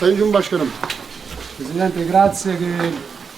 Sayın Cumhurbaşkanım, Presidente, grazie che,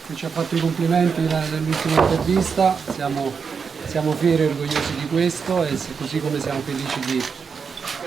che ci ha fatto i complimenti nella- nell'ultima intervista, siamo, siamo fieri e orgogliosi di questo e se- così come siamo felici di,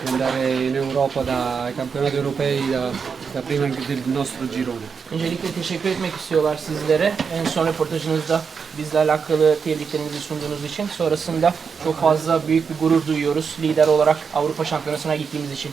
di andare in Europa dai campionati europei da, da prima del nostro girone. Öncelikle teşekkür etmek istiyorlar sizlere. En son röportajınızda bizle alakalı tebriklerinizi sunduğunuz için. Sonrasında çok fazla büyük bir gurur duyuyoruz lider olarak Avrupa Şampiyonası'na gittiğimiz için.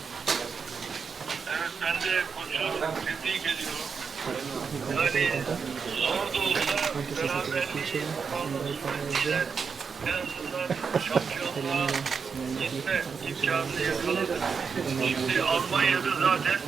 Evet ben de koçu tebrik ediyorum. Yani zor da olsa beraberliği almayı en azından şampiyonluğa gitme imkanını yakaladık. Şimdi Almanya'da zaten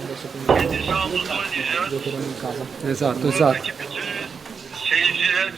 kendi sahamızda oynayacağız. Esatto, esatto. Buradaki bütün seyirciler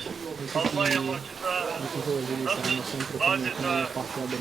Almanya maçında nasıl adeta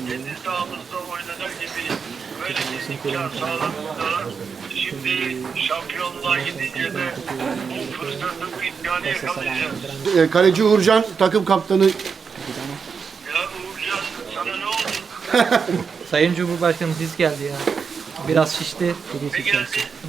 kendi sahamızda oynanar gibi Şimdi şampiyonluğa gidince de bu fırsatı, bu imkanı yakalayacağız. e, kaleci Uğurcan takım kaptanı Ya Uğurcan sana ne oldu? Sayın Cumhurbaşkanım diz geldi ya. Biraz şişti. Ne geldi?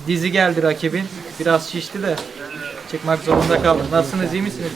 Dizi geldi rakibin. Biraz şişti de çıkmak zorunda kaldım. Nasılsınız iyi misiniz?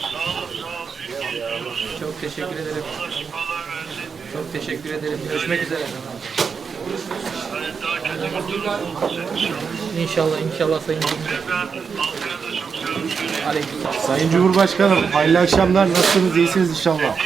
Sağ ol, sağ ol. Çok teşekkür ederim. Allah şifalar versin. Çok teşekkür ederim. Görüşmek üzere. İnşallah. İnşallah Sayın Cumhurbaşkanım. Sayın Cumhurbaşkanım, hayırlı akşamlar. Nasılsınız? İyisiniz inşallah.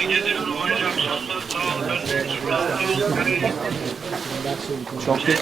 Çok te- Yani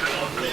penaltıyı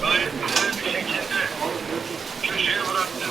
gayet güzel bir şekilde köşeye bıraktım.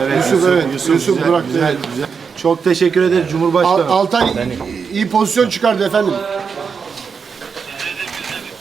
Evet, Yusuf, evet, Yusuf güzel, bıraktı, güzel, evet. güzel. Çok teşekkür ederiz Al- Cumhurbaşkanım. Altay iyi pozisyon çıkardı efendim.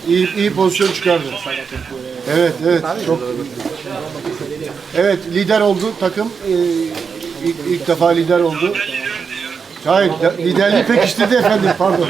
İyi, iyi pozisyon çıkardı. Evet, evet. Çok Evet, lider oldu takım. Ee, ilk, ilk defa lider oldu. Hayır, liderliği pekiştirdi efendim, pardon.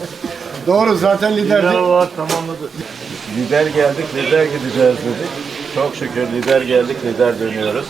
Doğru, zaten liderdi. tamamladı. Lider geldik, lider gideceğiz dedik. Çok şükür lider geldik, lider dönüyoruz.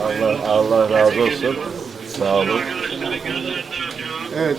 Allah Allah razı olsun. Sağ olun. Evet.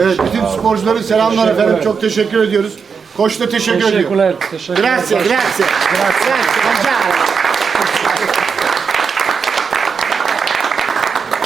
Evet, bütün sporcuların selamlar efendim. Çok teşekkür ediyoruz. Koç da teşekkür ediyor. Teşekkürler, teşekkürler. Grazie, grazie. Grazie.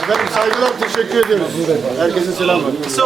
Efendim saygılar, teşekkür ediyoruz. Herkese selamlar.